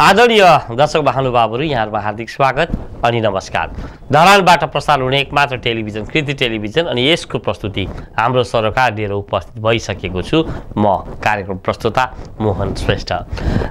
आदरणीय दर्शक महानुभावहरू यहाँहरूमा हार्दिक स्वागत अनि नमस्कार। धरानबाट प्रसारण हुने एकमात्र टेलिभिजन कृति टेलिभिजन अनि यसको प्रस्तुति हाम्रो सरकार लिएर उपस्थित भइसकेको छु। म कार्यक्रम प्रस्तुता मोहन श्रेष्ठ।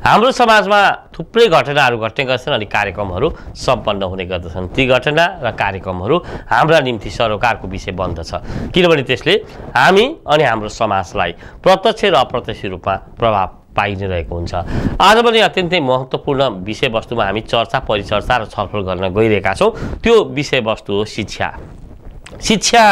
हाम्रो समाजमा थुप्रै घटनाहरू घट्ने गर्छन् अनि कार्यक्रमहरू सम्पन्न हुने गर्दछन्। ती घटना र कार्यक्रमहरू हाम्रा निम्ति सरोकारको विषय बन्दछ किनभने त्यसले हामी अनि हाम्रो समाजलाई प्रत्यक्ष र अप्रत्यक्ष रूपमा प्रभाव पाइ नै रहेको हुन्छ। आज पनि अत्यन्तै महत्त्वपूर्ण विषयवस्तुमा हामी चर्चा परिचर्चा र छलफल गर्न गइरहेका छौँ। त्यो विषयवस्तु हो शिक्षा। शिक्षा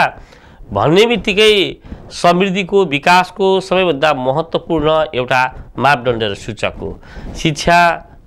भन्ने बित्तिकै समृद्धिको विकासको सबैभन्दा महत्त्वपूर्ण एउटा मापदण्ड र सूचक हो। शिक्षा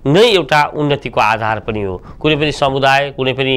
नै एउटा उन्नतिको आधार पनि हो। कुनै पनि समुदाय कुनै पनि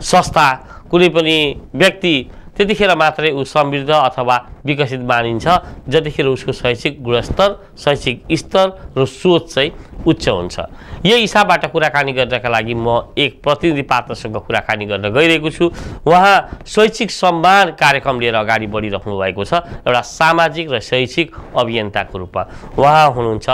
संस्था कुनै पनि व्यक्ति त्यतिखेर मात्रै ऊ समृद्ध अथवा विकसित मानिन्छ। जतिखेर उसको शैक्षिक गुणस्तर शैक्षिक स्तर र सोच चाहिँ उच्च हुन्छ। यही हिसाबबाट कुराकानी गर्नका लागि म एक प्रतिनिधि पात्रसँग कुराकानी गर्न गइरहेको छु। उहाँ शैक्षिक सम्मान कार्यक्रम लिएर अगाडि बढिराख्नु भएको छ। एउटा सामाजिक र शैक्षिक अभियन्ताको रूपमा। उहाँ हुनुहुन्छ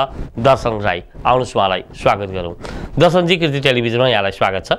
दर्शन राई। आउनुहोस् उहाँलाई स्वागत गरौँ। दर्शनजी कृति टेलिभिजनमा यहाँलाई स्वागत छ।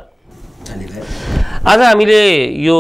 धन्यवाद। आज हामीले यो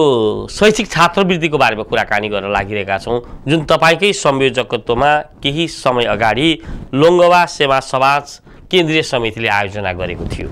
शैक्षिक छात्रवृत्तिको बारेमा कुराकानी गर्न लागिरहेका छौँ। जुन तपाईँकै संयोजकत्वमा केही समय अगाडि लोङ्गवा सेवा समाज केन्द्रीय समितिले आयोजना गरेको थियो।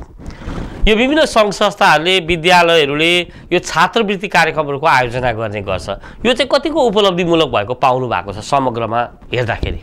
यो विभिन्न सङ्घ संस्थाहरूले विद्यालयहरूले यो छात्रवृत्ति कार्यक्रमहरूको आयोजना गर्ने गर्छ। यो चाहिँ कतिको उपलब्धिमूलक भएको पाउनु भएको छ समग्रमा हेर्दाखेरि?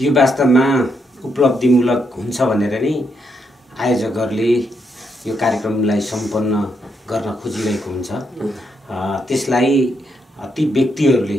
यो वास्तवमा उपलब्धिमूलक हुन्छ भनेर नै आयोजकहरूले यो कार्यक्रमलाई सम्पन्न गर्न खोजिरहेको हुन्छ। त्यसलाई ती व्यक्तिहरूले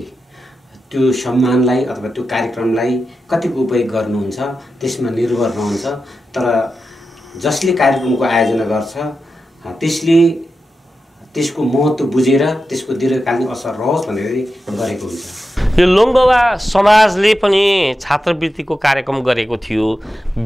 त्यो सम्मानलाई अथवा त्यो कार्यक्रमलाई कतिको उपयोग गर्नुहुन्छ त्यसमा निर्भर रहन्छ। तर जसले कार्यक्रमको आयोजना गर्छ त्यसले त्यसको महत्त्व बुझेर त्यसको दीर्घकालीन असर रहोस् भनेर गरेको हुन्छ। यो लोङ्गवा समाजले पनि छात्रवृत्तिको कार्यक्रम गरेको थियो।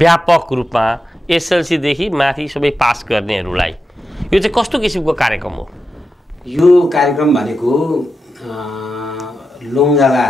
व्यापक रूपमा एसएलसीदेखि माथि सबै पास गर्नेहरूलाई। यो चाहिँ कस्तो किसिमको कार्यक्रम हो? यो कार्यक्रम भनेको लोङ्गावा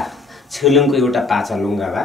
छेलुङको एउटा पाछा लोङ्गावा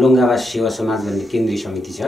लोङ्गावा सेवा समाज भन्ने केन्द्रीय समिति छ।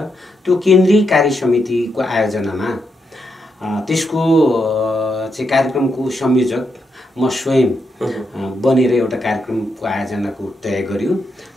त्यो केन्द्रीय कार्य समितिको आयोजनामा त्यसको चाहिँ कार्यक्रमको संयोजक म स्वयं बनेर एउटा कार्यक्रमको आयोजनाको तय गर्यो।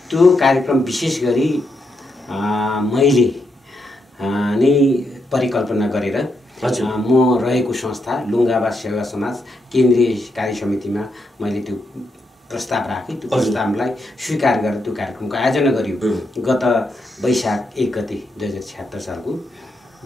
त्यो कार्यक्रम विशेष गरी मैले नै परिकल्पना गरेर म रहेको संस्था लुङ्गावा सेवा समाज केन्द्रीय कार्य समितिमा मैले त्यो प्रस्ताव राखेँ। त्यो प्रस्तावलाई स्वीकार गरेर त्यो कार्यक्रमको आयोजना गरियो। गत वैशाख एक गते दुई हजार छ्यात्तर सालको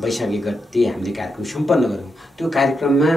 वैशाख एक गते हामीले कार्यक्रम सम्पन्न गऱ्यौँ। त्यो कार्यक्रममा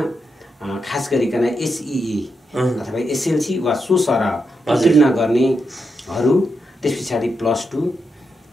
खास गरिकन एसइई अथवा एसएलसी वा सो सरह उत्तीर्ण गर्नेहरू त्यस पछाडि प्लस टू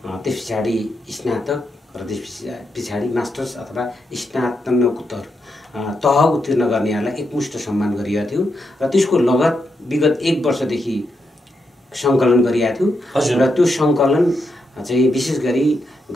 त्यस पछाडि स्नातक र त्यस पछा- पछाडि मास्टर्स अथवा स्नातनोत्तर तह उत्तीर्ण गर्नेहरूलाई एकमुष्ट सम्मान गरिएको थियो र त्यसको लगत विगत एक वर्षदेखि सङ्कलन गरिएको थियो हजुर। र त्यो सङ्कलन चाहिँ विशेष गरी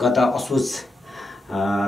गत असोज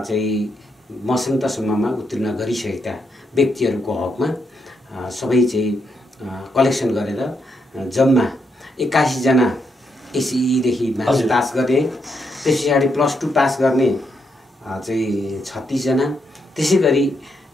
चाहिँ मसन्तसम्ममा उत्तीर्ण गरिसकेका व्यक्तिहरूको हकमा सबै चाहिँ कलेक्सन गरेर जम्मा एक्कासीजना माथि हजुर। पास गर्ने त्यस पछाडि प्लस टू पास गर्ने चाहिँ छत्तिसजना। त्यसै गरी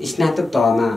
स्नातक तहमा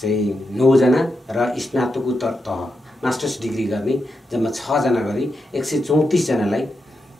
चाहिँ नौजना र स्नातकोत्तर तह मास्टर्स डिग्री गर्ने जम्मा छजना गरी एक सय चौतिसजनालाई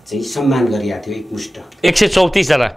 चाहिँ सम्मान गरिएको थियो एकमुष्ट एक सय चौतिसजना।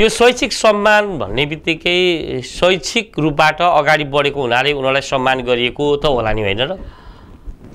यो शैक्षिक सम्मान भन्ने बित्तिकै शैक्षिक रूपबाट अगाडि बढेको हुनाले उनीहरूलाई सम्मान गरिएको त होला नि होइन र?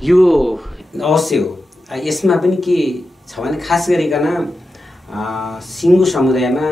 यो अवश्य हो। यसमा पनि के छ भने खास गरिकन सिङ्गो समुदायमा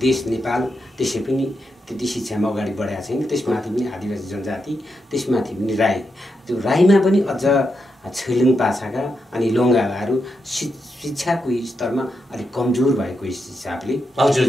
देश नेपाल त्यसै पनि त्यति शिक्षामा अगाडि बढाएको छैन। त्यसमाथि पनि आदिवासी जनजाति त्यसमाथि पनि राई। त्यो राईमा पनि अझ छेलिङ पाछाका अनि लोङ्गाहरू शि शिक्षाको स्तरमा अलिक कमजोर भएको हिसाबले हजुर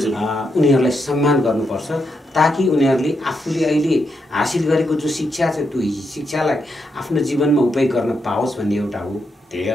उनीहरूलाई सम्मान गर्नुपर्छ ताकि उनीहरूले आफूले अहिले हासिल गरेको जो शिक्षा छ त्यो शिक्षालाई आफ्नो जीवनमा उपयोग गर्न पाओस् भन्ने एउटा हो ध्येय।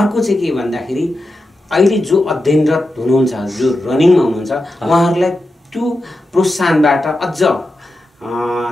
अर्को चाहिँ के भन्दाखेरि अहिले जो अध्ययनरत हुनुहुन्छ जो रनिङमा हुनुहुन्छ उहाँहरूलाई त्यो प्रोत्साहनबाट अझ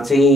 चाहिँ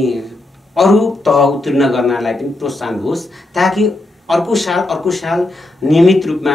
अरू तह उत्तीर्ण गर्नलाई पनि प्रोत्साहन होस् ताकि अर्को साल अर्को साल नियमित रूपमा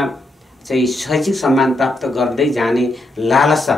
चाहिँ शैक्षिक सम्मान प्राप्त गर्दै जाने लालसा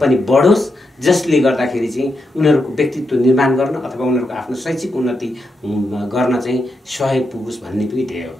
पनि बढोस् जसले गर्दाखेरि चाहिँ उनीहरूको व्यक्तित्व निर्माण गर्न अथवा उनीहरूको आफ्नो शैक्षिक उन्नति गर्न चाहिँ सहयोग पुगोस् भन्ने पनि ध्येय हो।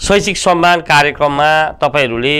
शैक्षिक सम्मान कार्यक्रममा तपाईँहरूले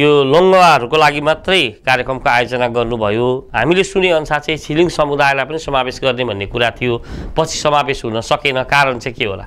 यो लङ्गवाहरूको लागि मात्रै कार्यक्रमको आयोजना गर्नुभयो। हामीले सुनेअनुसार चाहिँ छिलिङ समुदायलाई पनि समावेश गर्ने भन्ने कुरा थियो। पछि समावेश हुन सकेन कारण चाहिँ के होला?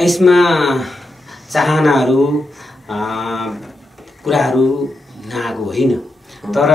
यसमा चाहनाहरू कुराहरू नआएको होइन। तर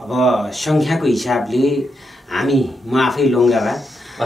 अब सङ्ख्याको हिसाबले हामी म आफै लोङ्गाबा। अ,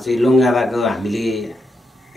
चाहिँ लोङ्गाबाको हामीले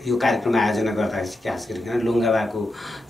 यो कार्यक्रम आयोजना गर्दा खास गरिकन लोङ्गाबाको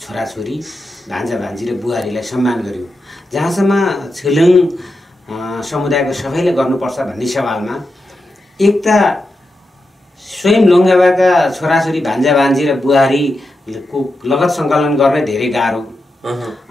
छोराछोरी भान्जा भान्जी र बुहारीलाई सम्मान गर्यो। जहाँसम्म छिलिङ समुदायको सबैले गर्नुपर्छ भन्ने सवालमा एक त स्वयं लोङ्गाबाका छोराछोरी भान्जा भान्जी र बुहारीको लगत सङ्कलन गर्ने धेरै गाह्रो।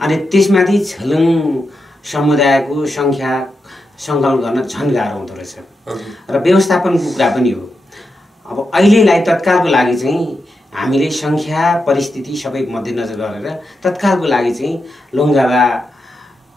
अनि त्यसमाथि छेलुङ समुदायको सङ्ख्या सङ्कलन गर्न झन् गाह्रो हुँदो रहेछ। र व्यवस्थापनको कुरा पनि हो। अब अहिलेलाई तत्कालको लागि चाहिँ हामीले सङ्ख्या परिस्थिति सबै मध्यनजर गरेर तत्कालको लागि चाहिँ लोङ्गाबा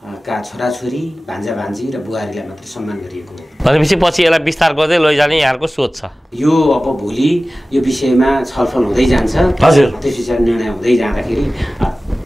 अ, का छोराछोरी भान्जा भान्जी र बुहारीलाई मात्रै सम्मान गरिएको हो। भनेपछि पछि यसलाई विस्तार गर्दै लैजाने यहाँहरूको सोच छ। यो अब भोलि यो विषयमा छलफल हुँदै जान्छ। हजुर। त्यस पछाडि निर्णय हुँदै जाँदाखेरि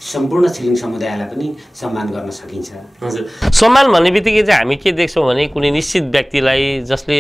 सम्पूर्ण छिलिङ समुदायलाई पनि सम्मान गर्न सकिन्छ। हजुर। सम्मान भन्ने बित्तिकै चाहिँ हामी के देख्छौँ भने कुनै निश्चित व्यक्तिलाई जसले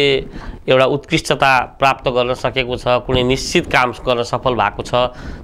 एउटा उत्कृष्टता प्राप्त गर्न सकेको छ कुनै निश्चित काम गर्न सफल भएको छ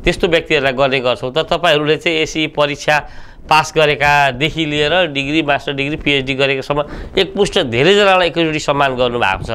त्यस्तो व्यक्तिहरूलाई गर्ने गर्छौँ। त तपाईँहरूले चाहिँ एसी परीक्षा पास गरेकादेखि लिएर डिग्री मास्टर डिग्री पिएचडी गरेकोसम्म एकमुष्ट धेरैजनालाई एकैचोटि सम्मान गर्नुभएको छ।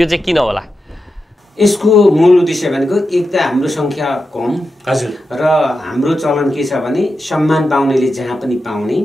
यो चाहिँ किन होला? यसको मूल उद्देश्य भनेको एक त हाम्रो सङ्ख्या कम हजुर। र हाम्रो चलन के छ भने सम्मान पाउनेले जहाँ पनि पाउने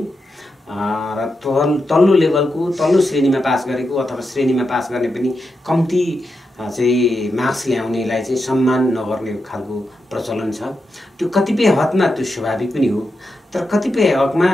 र तल तल्लो लेभलको तल्लो श्रेणीमा पास गरेको अथवा श्रेणीमा पास गर्ने पनि कम्ती चाहिँ मार्क्स ल्याउनेलाई चाहिँ सम्मान नगर्ने खालको प्रचलन छ। त्यो कतिपय हदमा त्यो स्वाभाविक पनि हो। तर कतिपय हकमा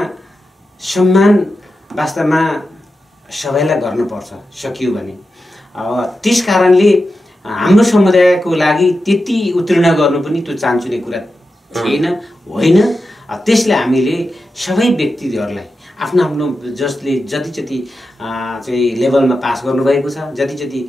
सम्मान वास्तवमा सबैलाई गर्नुपर्छ सकियो भने। अब त्यस कारणले हाम्रो समुदायको लागि त्यति उत्तीर्ण गर्नु पनि त्यो चान्चुने कुरा थिएन होइन। त्यसले हामीले सबै व्यक्तिहरूलाई आफ्नो आफ्नो जसले जति जति चाहिँ लेभलमा पास गर्नुभएको छ जति जति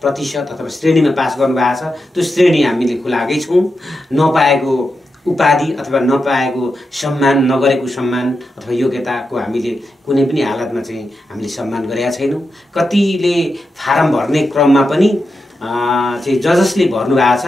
प्रतिशत अथवा श्रेणीमा पास गर्नुभएको छ त्यो श्रेणी हामीले खुलाएकै छौँ। नपाएको उपाधि अथवा नपाएको सम्मान नगरेको सम्मान अथवा योग्यताको हामीले कुनै पनि हालतमा चाहिँ हामीले सम्मान गरेका छैनौँ। कतिले फारम भर्ने क्रममा पनि चाहिँ ज जसले भर्नु भएको छ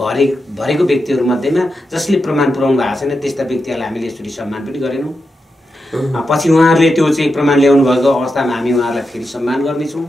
भरे भरेको व्यक्तिहरूमध्येमा जसले प्रमाण पुऱ्याउनु भएको छैन त्यस्ता व्यक्तिहरूलाई हामीले यसरी सम्मान पनि गरेनौँ। पछि उहाँहरूले त्यो चाहिँ प्रमाण ल्याउनु भएको अवस्थामा हामी उहाँहरूलाई फेरि सम्मान गर्नेछौँ।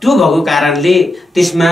त्यो भएको कारणले त्यसमा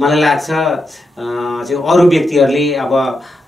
मलाई लाग्छ चाहिँ अरू व्यक्तिहरूले अब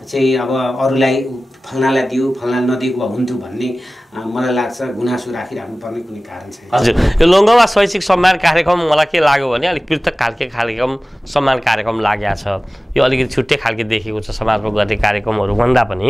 चाहिँ अब अरूलाई फल्नालाई दियो फल्ना नदिएको भए हुन्थ्यो भन्ने मलाई लाग्छ गुनासो राखिराख्नु पर्ने कुनै कारण छैन। हजुर यो लोङ्गोमा शैक्षिक सम्मान कार्यक्रम मलाई के लाग्यो भने अलिक पृथक खालके कार्यक्रम सम्मान कार्यक्रम लागेको छ। यो अलिकति छुट्टै खालके देखेको छ समाजमा गर्ने कार्यक्रमहरू भन्दा पनि।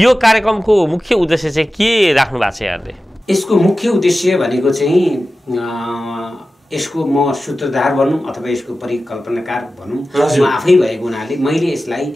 यो कार्यक्रमको मुख्य उद्देश्य चाहिँ के राख्नु भएको छ यहाँले यसको मुख्य उद्देश्य भनेको चाहिँ यसको म सूत्रधार भनौँ अथवा यसको परिकल्पनाकार भनौँ। म आफै भएको हुनाले मैले यसलाई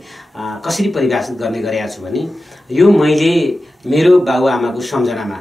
कसरी परिभाषित गर्ने गरेका छु भने यो मैले मेरो बाबुआमाको सम्झनामा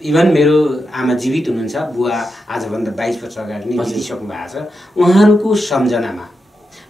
इभन मेरो आमा जीवित हुनुहुन्छ बुवा आजभन्दा बाइस वर्ष अगाडि नै बितिसक्नु भएको छ। उहाँहरूको सम्झनामा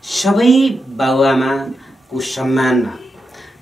सबै बाबुआमाको सम्मानमा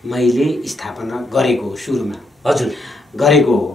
मैले स्थापना गरेको हो सुरुमा। हजुर। गरेको हो।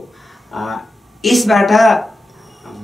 यसबाट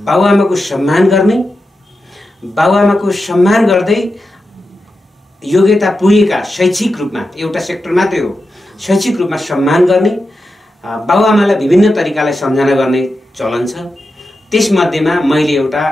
बाबुआमाको सम्मान गर्ने बाबुआमाको सम्मान गर्दै योग्यता पुगेका शैक्षिक रूपमा एउटा सेक्टर मात्रै हो शैक्षिक रूपमा सम्मान गर्ने बाबुआमालाई विभिन्न तरिकाले सम्झना गर्ने चलन छ। त्यसमध्येमा मैले एउटा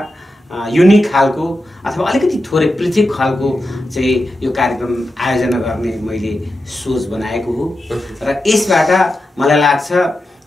युनिक खालको अथवा अलिकति थोरै पृथक खालको चाहिँ यो कार्यक्रम आयोजना गर्ने मैले सोच बनाएको हो। र यसबाट मलाई लाग्छ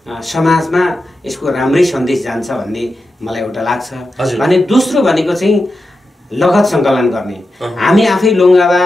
समाजमा यसको राम्रै सन्देश जान्छ भन्ने मलाई एउटा लाग्छ। भने दोस्रो भनेको चाहिँ लगत सङ्कलन गर्ने। हामी आफै लोङ्गाबा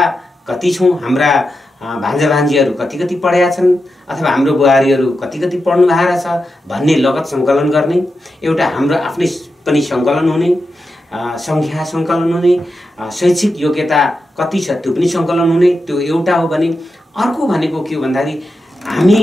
कति छौँ हाम्रा भान्जा भान्जीहरू कति कति पढेका छन् अथवा हाम्रो बुहारीहरू कति कति पढ्नु भएको छ भन्ने लगत सङ्कलन गर्ने। एउटा हाम्रो आफ्नै पनि सङ्कलन हुने सङ्ख्या सङ्कलन हुने शैक्षिक योग्यता कति छ त्यो पनि सङ्कलन हुने त्यो एउटा हो भने अर्को भनेको के हो भन्दाखेरि हामी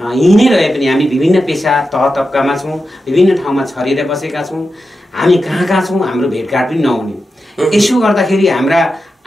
यहीँ नै रहे पनि हामी विभिन्न पेसा तह तब्कामा छौँ विभिन्न ठाउँमा छरेर बसेका छौँ। हामी कहाँ कहाँ छौँ हाम्रो भेटघाट पनि नहुने। यसो गर्दाखेरि हाम्रा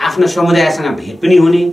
आफ्ना समुदायसँग भेट पनि हुने।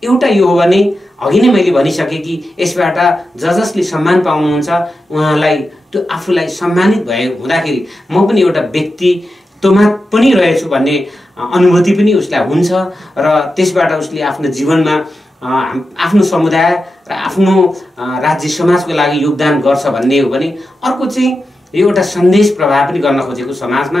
एउटा यो हो भने अघि नै मैले भनिसकेँ कि यसबाट ज जसले सम्मान पाउनुहुन्छ उहाँलाई त्यो आफूलाई सम्मानित भए हुँदाखेरि म पनि एउटा व्यक्तित्वमा पनि रहेछु भन्ने अनुभूति पनि उसलाई हुन्छ र त्यसबाट उसले आफ्नो जीवनमा आफ्नो समुदाय र आफ्नो राज्य समाजको लागि योगदान गर्छ भन्ने हो भने अर्को चाहिँ यो एउटा सन्देश प्रभाव पनि गर्न खोजेको समाजमा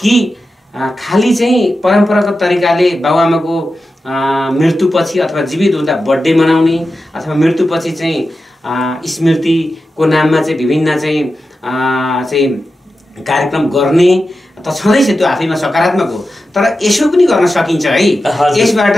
कि खालि चाहिँ परम्परागत तरिकाले बाबुआमाको मृत्युपछि अथवा जीवित हुँदा बर्थडे मनाउने अथवा मृत्युपछि चाहिँ स्मृतिको नाममा चाहिँ विभिन्न चाहिँ चाहिँ कार्यक्रम गर्ने त छँदैछ त्यो आफैमा सकारात्मक हो। तर यसो पनि गर्न सकिन्छ है। यसबाट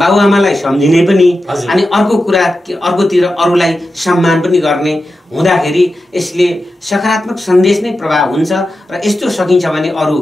बाबुआमालाई सम्झिने पनि। अनि अर्को कुरा अर्कोतिर अरूलाई सम्मान पनि गर्ने हुँदाखेरि यसले सकारात्मक सन्देश नै प्रभाव हुन्छ र यस्तो सकिन्छ भने अरू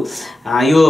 यो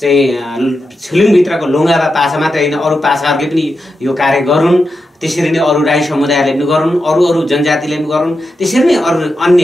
चाहिँ छिलिङभित्रको लुङ्गा वा पासा मात्रै होइन अरू पासाहरूले पनि यो कार्य गरून्। त्यसरी नै अरू राई समुदायले पनि गरून् अरू अरू जनजातिले पनि गरून् त्यसरी नै अरू अन्य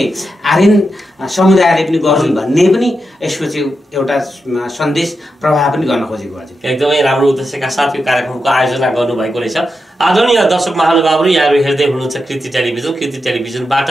आर्यन समुदायले पनि गरून् भन्ने पनि यसको चाहिँ एउटा सन्देश प्रभाव पनि गर्न खोजेको हजुर एकदमै राम्रो उद्देश्यका साथ यो कार्यक्रमको आयोजना गर्नुभएको रहेछ। आदरणीय दर्शक महानुभावहरू यहाँहरू हेर्दै हुनुहुन्छ कृति टेलिभिजन। कृति टेलिभिजनबाट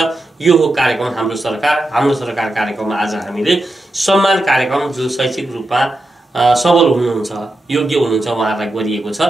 यो हो कार्यक्रम हाम्रो सरकार हाम्रो सरकार कार्यक्रममा आज हामीले सम्मान कार्यक्रम जो शैक्षिक रूपमा सबल हुनुहुन्छ योग्य हुनुहुन्छ उहाँहरूलाई गरिएको छ।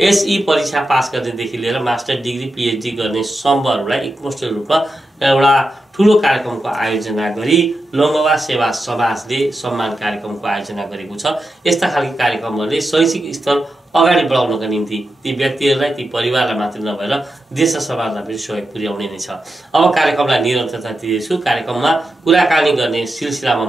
एसई परीक्षा पास गर्नेदेखि लिएर मास्टर डिग्री पिएचडी गर्ने सम्भवहरूलाई एकमुष्ट रूपमा एउटा ठुलो कार्यक्रमको आयोजना गरी लङ्गवा सेवा समाजले सम्मान कार्यक्रमको आयोजना गरेको छ। यस्ता खालका कार्यक्रमहरूले शैक्षिक स्तर अगाडि बढाउनका निम्ति ती व्यक्तिहरूलाई ती परिवारलाई मात्र नभएर देश र समाजलाई पनि सहयोग पुर्याउने नै छ। अब कार्यक्रमलाई निरन्तरता दिँदैछु। कार्यक्रममा कुराकानी गर्ने सिलसिलामा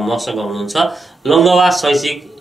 मसँग हुनुहुन्छ लङ्गवा शैक्षिक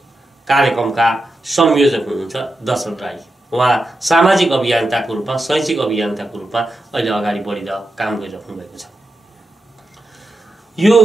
कार्यक्रमका संयोजक हुनुहुन्छ दशरथ राई। उहाँ सामाजिक अभियन्ताको रूपमा शैक्षिक अभियन्ताको रूपमा अहिले अगाडि बढेर काम गरिराख्नु भएको छ। यो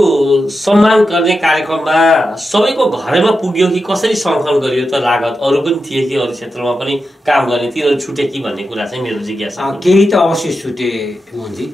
सम्मान गर्ने कार्यक्रममा सबैको घरमा पुग्यो कि कसरी सङ्कलन गरियो त लागत अरू पनि थिए कि अरू क्षेत्रमा पनि काम गर्ने तिनीहरू छुटे कि भन्ने कुरा चाहिँ मेरो जिज्ञासा। केही त अवश्य छुटे मोहनजी।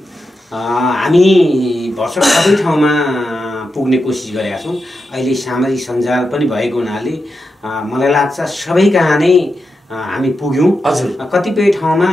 हामी भर्खर सबै ठाउँमा पुग्ने कोसिस गरेका छौँ। अहिले सामाजिक सञ्जाल पनि भएको हुनाले मलाई लाग्छ सबै कहाँ नै हामी पुग्यौँ। हजुर। कतिपय ठाउँमा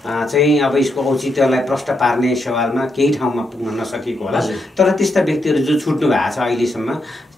चाहिँ अब यसको औचित्यलाई प्रश्न पार्ने सवालमा केही ठाउँमा पुग्न नसकेको होला। तर त्यस्ता व्यक्तिहरू जो छुट्नु भएको छ अहिलेसम्म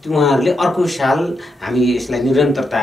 उहाँहरूले अर्को साल हामी यसलाई निरन्तरता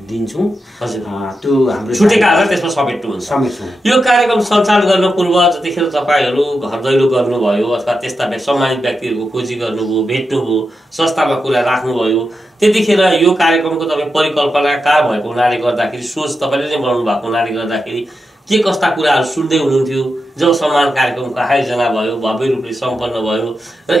दिन्छौँ। हजुर। त्यो हाम्रो छुटेकाहरूलाई त्यसमा समेट्नुहुन्छ समेट्छौँ यो कार्यक्रम सञ्चालन गर्न पूर्व जतिखेर तपाईँहरू घर दैलो गर्नुभयो अथवा त्यस्ता सम्मानित व्यक्तिहरूको खोजी गर्नुभयो भेट्नुभयो संस्थामा कुरा राख्नुभयो त्यतिखेर यो कार्यक्रमको तपाईँ परिकल्पनाकार भएको हुनाले गर्दाखेरि सोच तपाईँले नै बनाउनु भएको हुनाले गर्दाखेरि के कस्ता कुराहरू सुन्दै हुनुहुन्थ्यो जब सम्मान कार्यक्रमको आयोजना भयो भव्य रूपले सम्पन्न भयो र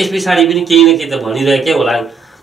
यस पछाडि पनि केही न केही त भनिरहेकै होला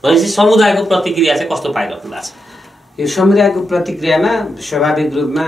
भनेपछि समुदायको प्रतिक्रिया चाहिँ कस्तो पाइरहनु भएको छ? यो समुदायको प्रतिक्रियामा स्वाभाविक रूपमा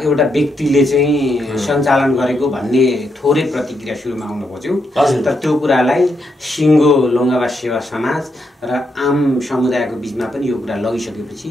एउटा व्यक्तिले चाहिँ सञ्चालन गरेको भन्ने थोरै प्रतिक्रिया सुरुमा आउन खोज्यो। तर त्यो कुरालाई सिङ्गो लोङ्गावा सेवा समाज र आम समुदायको बिचमा पनि यो कुरा लगिसकेपछि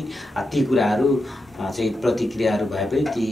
ती कुराहरू चाहिँ प्रतिक्रियाहरू भए पनि ती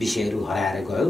विषयहरू हराएर गयो।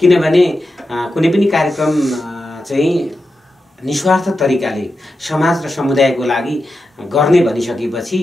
किनभने कुनै पनि कार्यक्रम चाहिँ निस्वार्थ तरिकाले समाज र समुदायको लागि गर्ने भनिसकेपछि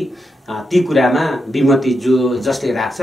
ती कुरामा विमति जो जसले राख्छ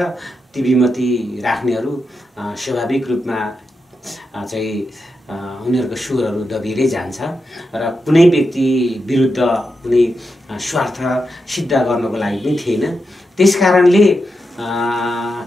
ती विमति राख्नेहरू स्वाभाविक रूपमा चाहिँ उनीहरूको सुरहरू दबिरै जान्छ र कुनै व्यक्ति विरुद्ध कुनै स्वार्थ सिद्ध गर्नको लागि पनि थिएन। त्यस कारणले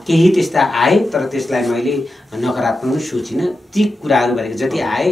केही त्यस्ता आए तर त्यसलाई मैले नकारात्मक सोचिनँ ती कुराहरू भनेको जति आए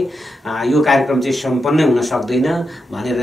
यो कार्यक्रम चाहिँ सम्पन्न हुन सक्दैन भनेर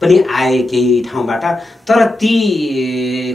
पनि आए केही ठाउँबाट। तर ती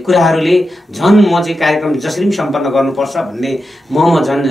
कुराहरूले झन् म चाहिँ कार्यक्रम जसरी पनि सम्पन्न गर्नुपर्छ भन्ने ममा झन्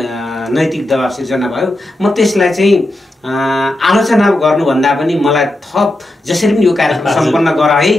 नैतिक दबाब सिर्जना भयो म त्यसलाई चाहिँ आलोचना गर्नुभन्दा पनि मलाई थप जसरी पनि यो कार्यक्रम। सम्पन्न गर है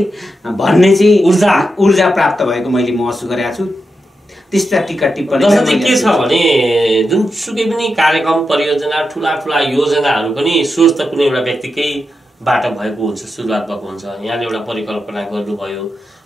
भन्ने चाहिँ ऊर्जा। ऊर्जा प्राप्त भएको मैले महसुस गरेको छु त्यस्ता टिका टिप्पणी जस्तो चाहिँ के छ भने जुनसुकै पनि कार्यक्रम परियोजना ठुला ठुला योजनाहरू पनि सोच त कुनै एउटा व्यक्तिकैबाट भएको हुन्छ सुरुवात भएको हुन्छ यहाँले एउटा परिकल्पना गर्नुभयो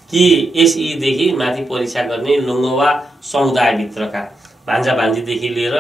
कि एसईदेखि माथि परीक्षा गर्ने लुङ्गवा समुदायभित्रका भान्जा भान्जीदेखि लिएर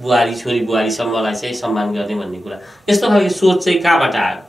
बुहारी छोरी बुहारीसम्मलाई चाहिँ सम्मान गर्ने भन्ने कुरा। यस्तो खालको सोच चाहिँ कहाँबाट आयो?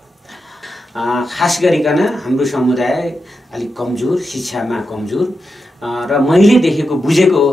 खास गरिकन हाम्रो समुदाय अलिक कमजोर शिक्षामा कमजोर। र मैले देखेको बुझेको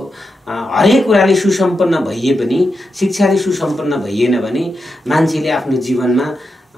हरेक कुराले सुसम्पन्न भइए पनि शिक्षाले सुसम्पन्न भइएन भने मान्छेले आफ्नो जीवनमा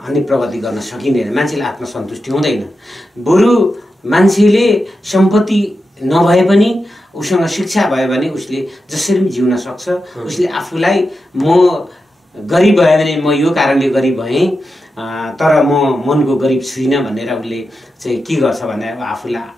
अनि प्रगति गर्न सकिँदैन मान्छेले आत्मसन्तुष्टि हुँदैन। बरु मान्छेले सम्पत्ति नभए पनि उसँग शिक्षा भयो भने उसले जसरी पनि जिउन सक्छ। उसले आफूलाई म गरिब भयो भने म यो कारणले गरिब भएँ तर म मनको गरिब छुइनँ भनेर उसले चाहिँ के गर्छ भने अब आफूलाई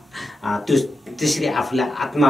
त्यो त्यसरी आफूलाई आत्म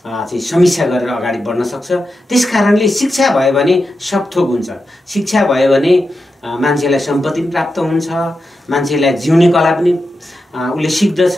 चाहिँ समीक्षा गरेर अगाडि बढ्न सक्छ। त्यस कारणले शिक्षा भयो भने सब थोक हुन्छ। शिक्षा भयो भने मान्छेलाई सम्पत्ति पनि प्राप्त हुन्छ मान्छेलाई जिउने कला पनि उसले सिक्दछ।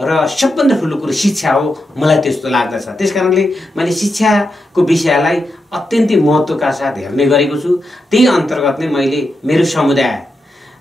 र सबभन्दा ठुलो कुरो शिक्षा हो। मलाई त्यस्तो लाग्दछ। त्यस कारणले मैले शिक्षाको विषयलाई अत्यन्तै महत्त्वका साथ हेर्ने गरेको छु। त्यही अन्तर्गत नै मैले मेरो समुदाय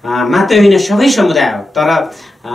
मात्र होइन सबै समुदाय हो। तर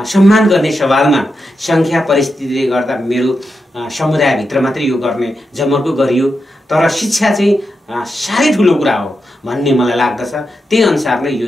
सम्मान गर्ने सवालमा सङ्ख्या परिस्थितिले गर्दा मेरो समुदायभित्र मात्रै यो गर्ने जमर्को गरियो। तर शिक्षा चाहिँ साह्रै ठुलो कुरा हो। भन्ने मलाई लाग्दछ। त्यही अनुसार नै यो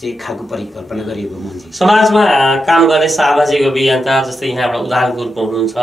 चाहिँ खालको परिकल्पना गरिएको मन्जी समाजमा काम गर्ने सामाजिक अभियन्ता जस्तै यहाँबाट उदाहरणको रूपमा हुनुहुन्छ।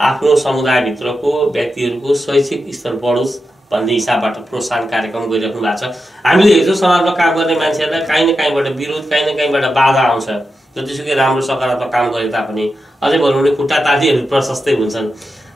आफ्नो समुदायभित्रको व्यक्तिहरूको शैक्षिक स्तर बढोस् भन्ने हिसाबबाट प्रोत्साहन कार्यक्रम गरिराख्नु भएको छ। हामीले हेर्छौँ समाजमा काम गर्ने मान्छेहरूलाई काहीँ न काहीँबाट विरोध काहीँ न काहीँबाट बाधा आउँछ। जतिसुकै राम्रो सकारात्मक काम गरे तापनि अझै भनौँ भने खुट्टा तातीहरू प्रशस्तै हुन्छन्।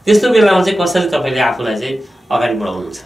त्यस्तो बेलामा चाहिँ कसरी तपाईँले आफूलाई चाहिँ अगाडि बढाउनुहुन्छ?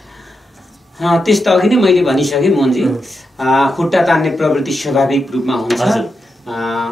त्यस्तो अघि नै मैले भनिसकेँ मोहनजी खुट्टा तान्ने प्रवृत्ति स्वाभाविक रूपमा हुन्छ।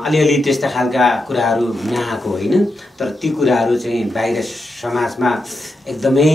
अलिअलि त्यस्ता खालका कुराहरू नआएको होइन तर ती कुराहरू चाहिँ बाहिर समाजमा एकदमै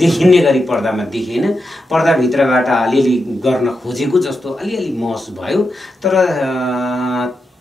देखिने गरी पर्दामा देखिएन। पर्दाभित्रबाट अलिअलि गर्न खोजेको जस्तो अलिअलि महसुस भयो तर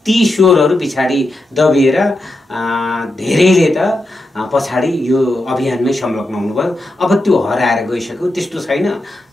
ती स्वरहरू पछाडि दबिएर धेरैले त पछाडि यो अभियानमै संलग्न हुनुभयो। अब त्यो हराएर गइसक्यो। त्यस्तो छैन।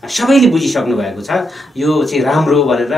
सबैले बुझिसक्नु भएको छ। यो चाहिँ राम्रो भनेर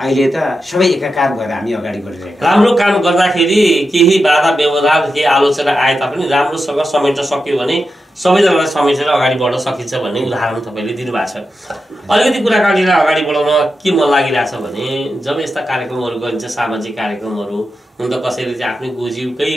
अहिले त सबै एकाकार भएर हामी अगाडि बढिरहेका राम्रो काम गर्दाखेरि केही बाधा व्यवधान केही आलोचना आए तापनि राम्रोसँग समेट्न सक्यो भने सबैजनालाई समेटेर अगाडि बढ्न सकिन्छ भन्ने उदाहरण तपाईँले दिनुभएको छ। अलिकति कुराकानीलाई अगाडि बढाउन के मन लागिरहेछ भने जब यस्ता कार्यक्रमहरू गरिन्छ सामाजिक कार्यक्रमहरू हुन त कसैले चाहिँ आफ्नै गोजीकै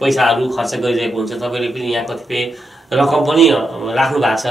पैसाहरू खर्च गरिरहेको हुन्छ। तपाईँले पनि यहाँ कतिपय रकम पनि राख्नु भएको छ।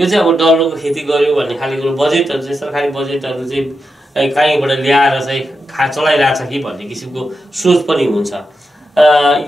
यो चाहिँ अब डल्लोको खेती गर्यो भन्ने खाले कुरो। बजेटहरू चाहिँ सरकारी बजेटहरू चाहिँ कहीँबाट ल्याएर चाहिँ खा चलाइरहेछ कि भन्ने किसिमको सोच पनि हुन्छ।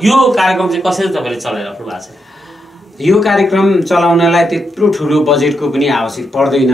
यो कार्यक्रम चाहिँ कसरी तपाईँले चलाइराख्नु भएको छ? यो कार्यक्रम चलाउनलाई त्यत्रो ठुलो बजेटको पनि आवश्यक पर्दैन।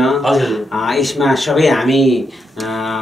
यसमा सबै हामी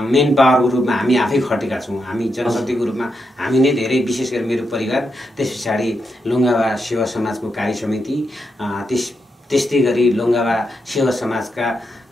मेन पावरको रूपमा हामी आफै खटेका छौँ। हामी जनशक्तिको रूपमा हामी नै धेरै विशेष गरी मेरो परिवार त्यस पछाडि लुङ्गावा सेवा समाजको कार्य समिति त्यस त्यस्तै गरी लुङ्गावा सेवा समाजका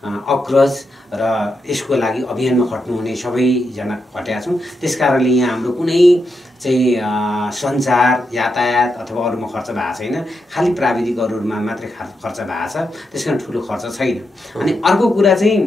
अग्रज र यसको लागि अभियानमा खट्नुहुने सबैजना खटेका छौँ। त्यस कारणले यहाँ हाम्रो कुनै चाहिँ सञ्चार यातायात अथवा अरूमा खर्च भएको छैन। खालि प्राविधिक अरूहरूमा मात्रै खर्च भएको छ। त्यस कारण ठुलो खर्च छैन। अनि अर्को कुरा चाहिँ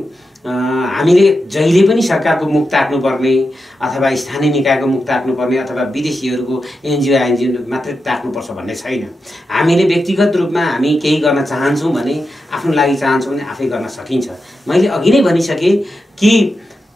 हामीले जहिले पनि सरकारको मुख ताक्नुपर्ने अथवा स्थानीय निकायको मुख ताक्नुपर्ने अथवा विदेशीहरूको एनजिओ आइएनजिओ मात्रै ताक्नुपर्छ भन्ने छैन। हामीले व्यक्तिगत रूपमा हामी केही गर्न चाहन्छौँ भने आफ्नो लागि चाहन्छौँ भने आफै गर्न सकिन्छ। मैले अघि नै भनिसकेँ कि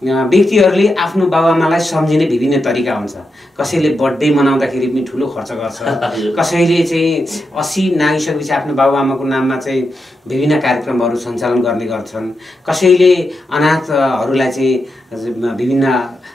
व्यक्तिहरूले आफ्नो बाबुआमालाई सम्झिने विभिन्न तरिका हुन्छ। कसैले बर्थडे मनाउँदाखेरि पनि ठुलो खर्च गर्छ। कसैले चाहिँ असी नागिसकेपछि आफ्नो बाबुआमाको नाममा चाहिँ विभिन्न कार्यक्रमहरू सञ्चालन गर्ने गर्छन्। कसैले अनाथहरूलाई चाहिँ विभिन्न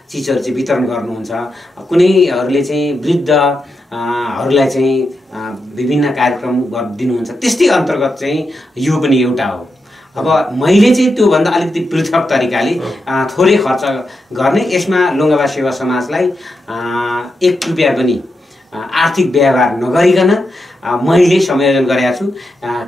चिजहरू चाहिँ वितरण गर्नुहुन्छ। कुनैहरूले चाहिँ वृद्ध अँ, हरूलाई चाहिँ विभिन्न कार्यक्रम गरिदिनुहुन्छ त्यस्तै अन्तर्गत चाहिँ यो पनि एउटा हो। अब मैले चाहिँ त्योभन्दा अलिकति पृथक तरिकाले थोरै खर्च गर्ने। यसमा लुङ्गाबा सेवा समाजलाई एक रुपियाँ पनि आर्थिक व्यवहार नगरिकन मैले संयोजन गरेका छु।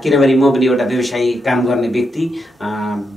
किनभने म पनि एउटा व्यवसायी काम गर्ने व्यक्ति।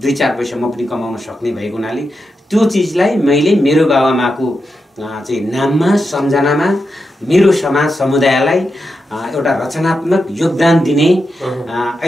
दुई चार पैसा म पनि कमाउन सक्ने भएको हुनाले त्यो चिजलाई मैले मेरो बाबाआमाको अँ, चाहिँ नाममा सम्झनामा मेरो समाज समुदायलाई एउटा रचनात्मक योगदान दिने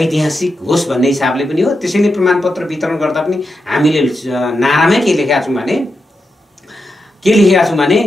ऐतिहासिक होस् भन्ने हिसाबले पनि हो। त्यसैले प्रमाणपत्र वितरण गर्दा पनि हामीले नारामै के लेखेका छौँ भने के लेखेका छौँ भने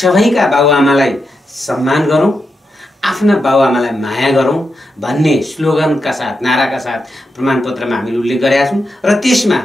सबैका बाबुआमालाई सम्मान गरौँ आफ्ना बाबुआमालाई माया गरौँ भन्ने स्लोगनका साथ नाराका साथ प्रमाणपत्रमा हामीले उल्लेख गरेका छौँ। र त्यसमा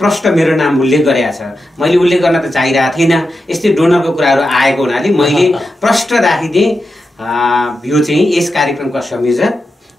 प्रष्ट मेरो नाम उल्लेख गरेका छ। मैले उल्लेख गर्न त चाहिरहेको थिइनँ। यस्तै डोनरको कुराहरू आएको हुनाले मैले प्रष्ट राखिदिएँ। यो चाहिँ यस कार्यक्रमका संयोजक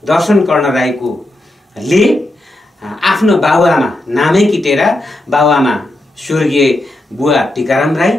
दर्शन कर्ण राईकोले अ, आफ्नो बाबुआमा नामै किटेर बाबुआमा स्वर्गीय बुवा टिकाराम राई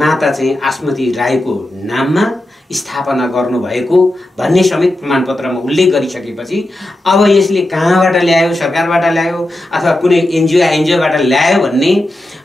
माता चाहिँ आसमती राईको नाममा स्थापना गर्नुभएको भन्ने समेत प्रमाणपत्रमा उल्लेख गरिसकेपछि अब यसले कहाँबाट ल्यायो सरकारबाट ल्यायो अथवा कुनै एनजिओ एनजिओबाट ल्यायो भन्ने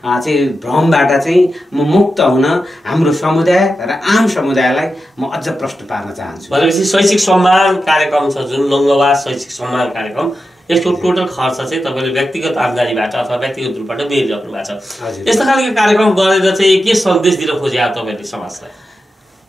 चाहिँ भ्रमबाट चाहिँ म मुक्त हुन हाम्रो समुदाय र आम समुदायलाई म अझ प्रश्न पार्न चाहन्छु। भनेपछि शैक्षिक सम्मान कार्यक्रम छ जुन लङ्गवा शैक्षिक सम्मान कार्यक्रम यसको टोटल खर्च चाहिँ तपाईँले व्यक्तिगत आम्दानीबाट अथवा व्यक्तिगत रूपबाट बेरिराख्नु भएको छ। यस्तो खालको कार्यक्रम गरेर चाहिँ के सन्देश दिन खोजे तपाईँले समाजलाई?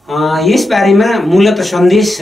यसबारेमा मूलत सन्देश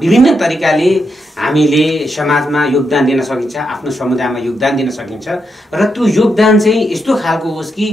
विभिन्न तरिकाले हामीले समाजमा योगदान दिन सकिन्छ आफ्नो समुदायमा योगदान दिन सकिन्छ। र त्यो योगदान चाहिँ यस्तो खालको होस् कि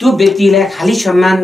त्यो व्यक्तिलाई खालि सम्मान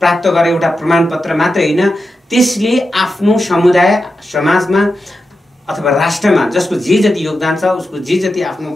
प्राप्त गरे एउटा प्रमाणपत्र मात्रै होइन त्यसले आफ्नो समुदाय समाजमा अथवा राष्ट्रमा जसको जे जति योगदान छ उसको जे जति आफ्नो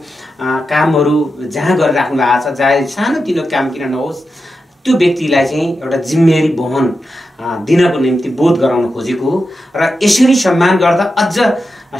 कामहरू जहाँ गरिराख्नु भएको छ चाहे सानोतिनो काम किन नहोस् त्यो व्यक्तिलाई चाहिँ एउटा जिम्मेवारी वहन अ, दिनको निम्ति बोध गराउन खोजेको हो। र यसरी सम्मान गर्दा अझ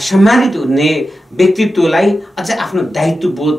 सम्मानित हुने व्यक्तित्वलाई अझ आफ्नो दायित्व बोध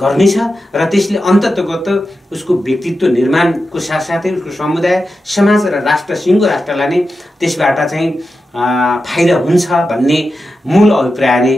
गर्नेछ र त्यसले अन्ततगत उसको व्यक्तित्व निर्माणको साथसाथै उसको समुदाय समाज र राष्ट्र सिङ्गो राष्ट्रलाई नै त्यसबाट चाहिँ फाइदा हुन्छ भन्ने मूल अभिप्राय नै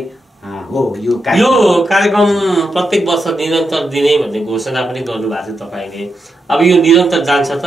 हो यो कार्यक्रम प्रत्येक वर्ष निरन्तर दिने भन्ने घोषणा पनि गर्नुभएको थियो तपाईँले। अब यो निरन्तर जान्छ त।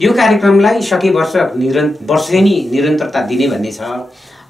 यो कार्यक्रमलाई सके वर्ष निरन् वर्षै नै निरन्तरता दिने भन्ने छ।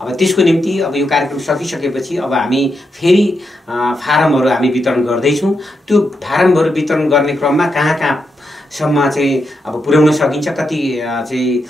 अब त्यसको निम्ति अब यो कार्यक्रम सकिसकेपछि अब हामी फेरि फारमहरू हामी वितरण गर्दैछौँ। त्यो फारमहरू वितरण गर्ने क्रममा कहाँ कहाँसम्म चाहिँ अब पुर्याउन सकिन्छ कति चाहिँ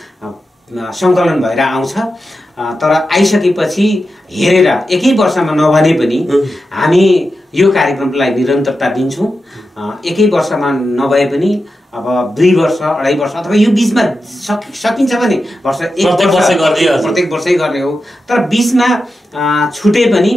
सङ्कलन भएर आउँछ। तर आइसकेपछि हेरेर एकै वर्षमा नभने पनि हामी यो कार्यक्रमलाई निरन्तरता दिन्छौँ। एकै वर्षमा नभए पनि अब दुई वर्ष अढाई वर्ष अथवा यो बिचमा सक सकिन्छ भने वर्ष एक प्रत्येक वर्ष। प्रत्येक वर्षै गर्ने हो तर बिचमा छुटे पनि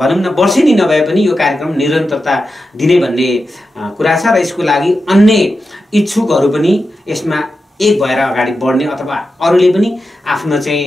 भनौँ न वर्षै नै नभए पनि यो कार्यक्रम निरन्तरता दिने भन्ने कुरा छ र यसको लागि अन्य इच्छुकहरू पनि यसमा एक भएर अगाडि बढ्ने अथवा अरूले पनि आफ्नो चाहिँ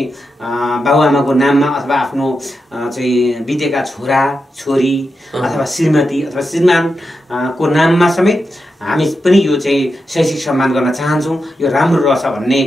बाबुआमाको नाममा अथवा आफ्नो चाहिँ बितेका छोरा छोरी अथवा श्रीमती अथवा श्रीमान अ, को नाममा समेत हामी पनि यो चाहिँ शैक्षिक सम्मान गर्न चाहन्छौँ। यो राम्रो रहेछ भन्ने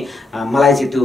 मलाई चाहिँ त्यो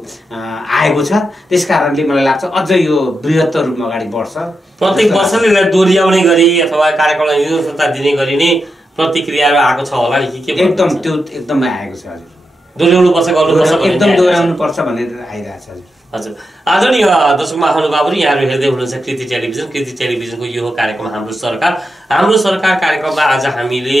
आएको छ। त्यस कारणले मलाई लाग्छ अझ यो बृहत्तर रूपमा अगाडि बढ्छ। प्रत्येक। वर्षले यसलाई दोहोऱ्याउने गरी अथवा कार्यक्रमलाई निरन्तरता दिने गरी नै प्रतिक्रियाहरू आएको छ होला नि कि एकदम? त्यो एकदमै आएको छ हजुर। दोहोऱ्याउनु पर्छ गर्नुपर्छ भन्ने? एकदम। दोहोऱ्याउनु पर्छ भनेर आइरहेको छ हजुर। आदरणीय दर्शक महानुभावहरू यहाँहरू हेर्दै हुनुहुन्छ कृति टेलिभिजन। कृति टेलिभिजनको यो कार्यक्रम हाम्रो सरकार। हाम्रो सरकार कार्यक्रममा आज हामीले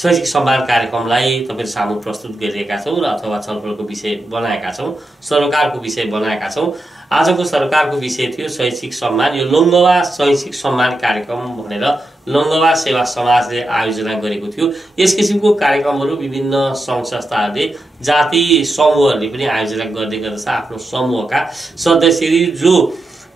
शैक्षिक सम्मान कार्यक्रमलाई तपाईँहरू सामु प्रस्तुत गरिरहेका छौँ र अथवा छलफलको विषय बनाएका छौँ सरकारको विषय बनाएका छौँ। आजको सरकारको विषय थियो शैक्षिक सम्मान। यो लङ्गवा शैक्षिक सम्मान कार्यक्रम भनेर लङ्गवा सेवा समाजले आयोजना गरेको थियो। यस किसिमको कार्यक्रमहरू विभिन्न सङ्घ संस्थाहरूले जाति समूहहरूले पनि आयोजना गर्दै गर्दछ आफ्नो समूहका सदस्यहरू जो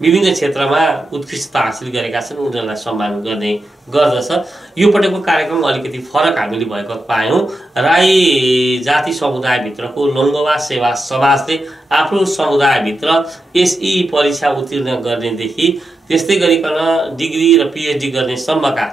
विभिन्न क्षेत्रमा उत्कृष्टता हासिल गरेका छन् उनीहरूलाई सम्मान गर्ने गर्दछ। यो पटकको कार्यक्रम अलिकति फरक हामीले भएको पायौँ। राई जाति समुदायभित्रको लङ्गवा सेवा समाजले आफ्नो समुदायभित्र एसई परीक्षा उत्तीर्ण गर्नेदेखि त्यस्तै गरिकन डिग्री र पिएचडी गर्नेसम्मका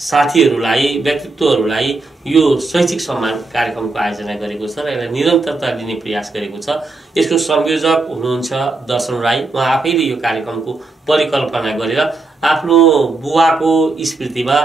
साथीहरूलाई व्यक्तित्वहरूलाई यो शैक्षिक सम्मान कार्यक्रमको आयोजना गरेको छ र यसलाई निरन्तरता दिने प्रयास गरेको छ। यसको संयोजक हुनुहुन्छ दर्शन राई। उहाँ आफैले यो कार्यक्रमको परिकल्पना गरेर आफ्नो बुवाको स्मृतिमा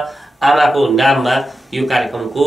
आमाको नाममा यो कार्यक्रमको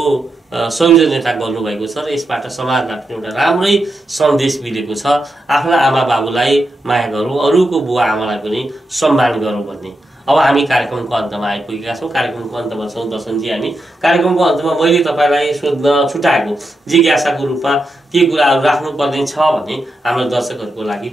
संयोजनता गर्नुभएको छ र यसबाट समाजलाई पनि एउटा राम्रै सन्देश मिलेको छ। आफ्ना आमा बाबुलाई माया गरौँ अरूको बुवा आमालाई पनि सम्मान गरौँ भन्ने। अब हामी कार्यक्रमको अन्तमा आइपुगेका छौँ। कार्यक्रमको अन्तमा छौँ दर्शनजी हामी। कार्यक्रमको अन्तमा मैले तपाईँलाई सोध्न छुट्याएको जिज्ञासाको रूपमा के कुराहरू राख्नुपर्ने छ भने हाम्रो दर्शकहरूको लागि।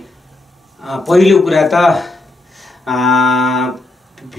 पहिलो कुरा त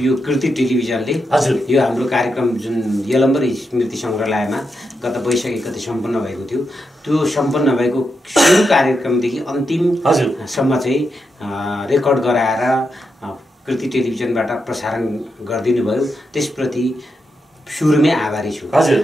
यो कृति टेलिभिजनले हजुर। यो हाम्रो कार्यक्रम जुन यलम्बर स्मृति सङ्ग्रहालयमा गत वैशाख गति सम्पन्न भएको थियो त्यो सम्पन्न भएको सुरु कार्यक्रमदेखि अन्तिम हजुर। सम्म चाहिँ रेकर्ड गराएर कृति टेलिभिजनबाट प्रसारण गरिदिनु भयो त्यसप्रति सुरुमै आभारी छु। हजुर।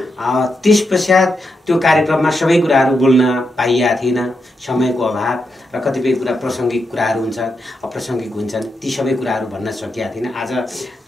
त्यस पश्चात त्यो कार्यक्रममा सबै कुराहरू बोल्न पाइएको थिएन। समयको अभाव र कतिपय कुरा प्रासङ्गिक कुराहरू हुन्छन् अप्रासङ्गिक हुन्छन् ती सबै कुराहरू भन्न सकिएको थिएन। आज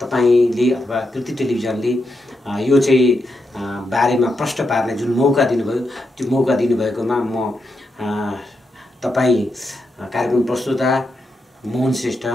तपाईँले अथवा कृति टेलिभिजनले यो चाहिँ बारेमा प्रश्न पार्ने जुन मौका दिनुभयो त्यो मौका दिनुभएकोमा म तपाईँ कार्यक्रम प्रस्तुता मोहन श्रेष्ठ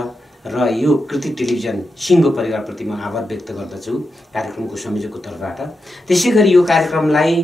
र यो कृति टेलिभिजन सिङ्गो परिवारप्रति म आभार व्यक्त गर्दछु कार्यक्रमको संयोजकको तर्फबाट। त्यसै गरी यो कार्यक्रमलाई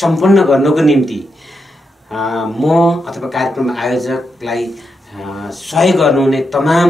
सम्पन्न गर्नको निम्ति म अथवा कार्यक्रम आयोजकलाई सहयोग गर्नुहुने तमाम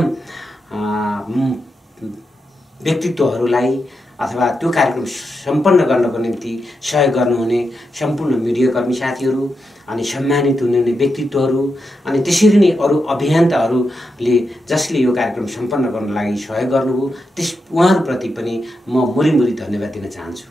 व्यक्तित्वहरूलाई अथवा त्यो कार्यक्रम सम्पन्न गर्नको निम्ति सहयोग गर्नुहुने सम्पूर्ण मिडियाकर्मी साथीहरू अनि सम्मानित हुनुहुने व्यक्तित्वहरू अनि त्यसरी नै अरू अभियन्ताहरूले जसले यो कार्यक्रम सम्पन्न गर्न लागि सहयोग गर्नुभयो त्यस उहाँहरूप्रति पनि म मुरी धन्यवाद दिन चाहन्छु।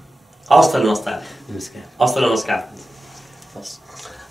हवस् त नमस्कार। नमस्कार। हवस् त नमस्कार।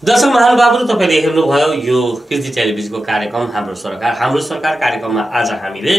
दर्शक महानुभावहरू तपाईँले हेर्नुभयो यो कृति टेलिभिजनको कार्यक्रम हाम्रो सरकार हाम्रो सरकार कार्यक्रममा आज हामीले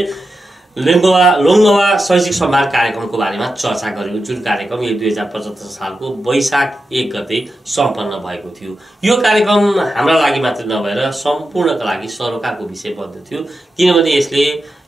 लेङ्गवा लोङ्गवा शैक्षिक सम्मान कार्यक्रमको बारेमा चर्चा गऱ्यौँ जुन कार्यक्रम यो दुई हजार पचहत्तर सालको वैशाख एक गते सम्पन्न भएको थियो। यो कार्यक्रम हाम्रा लागि मात्रै नभएर सम्पूर्णका लागि सरोकारको विषय बन्द थियो। किनभने यसले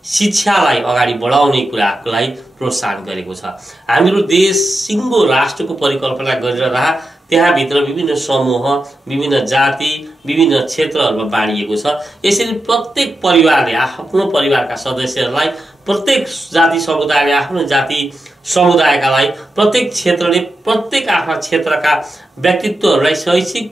शिक्षालाई अगाडि बढाउने कुरालाई प्रोत्साहन गरेको छ। हामीहरू देश सिङ्गो राष्ट्रको परिकल्पना गरिरहँदा त्यहाँभित्र विभिन्न समूह विभिन्न जाति विभिन्न क्षेत्रहरूमा बाँडिएको छ। यसरी प्रत्येक परिवारले आफ्नो परिवारका सदस्यहरूलाई प्रत्येक जाति समुदायले आफ्नो जाति समुदायकालाई प्रत्येक क्षेत्रले प्रत्येक आफ्ना क्षेत्रका व्यक्तित्वहरूलाई शैक्षिक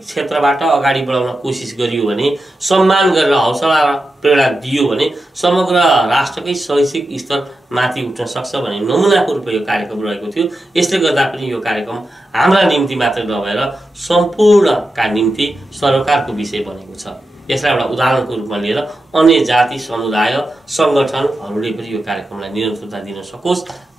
क्षेत्रबाट अगाडि बढाउन कोसिस गरियो भने सम्मान गरेर हौसला र प्रेरणा दियो भने समग्र राष्ट्रकै शैक्षिक स्तर माथि उठ्न सक्छ भन्ने नमुनाको रूपमा यो कार्यक्रम रहेको थियो। यसले गर्दा पनि यो कार्यक्रम हाम्रा निम्ति मात्रै नभएर सम्पूर्णका निम्ति सरोकारको विषय बनेको छ। यसलाई एउटा उदाहरणको रूपमा लिएर अन्य जाति समुदाय सङ्गठनहरूले पनि यो कार्यक्रमलाई निरन्तरता दिन सकोस्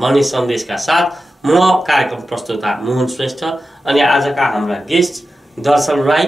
भन्ने सन्देशका साथ म कार्यक्रम प्रस्तुता मोहन श्रेष्ठ अनि आजका हाम्रा गेस्ट दर्शन राई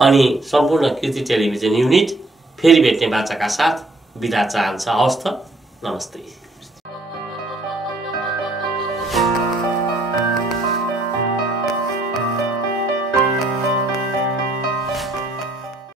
अनि सम्पूर्ण कृति टेलिभिजन युनिट फेरि भेट्ने बाचाका साथ बिदा चाहन्छ। हवस् त। नमस्ते।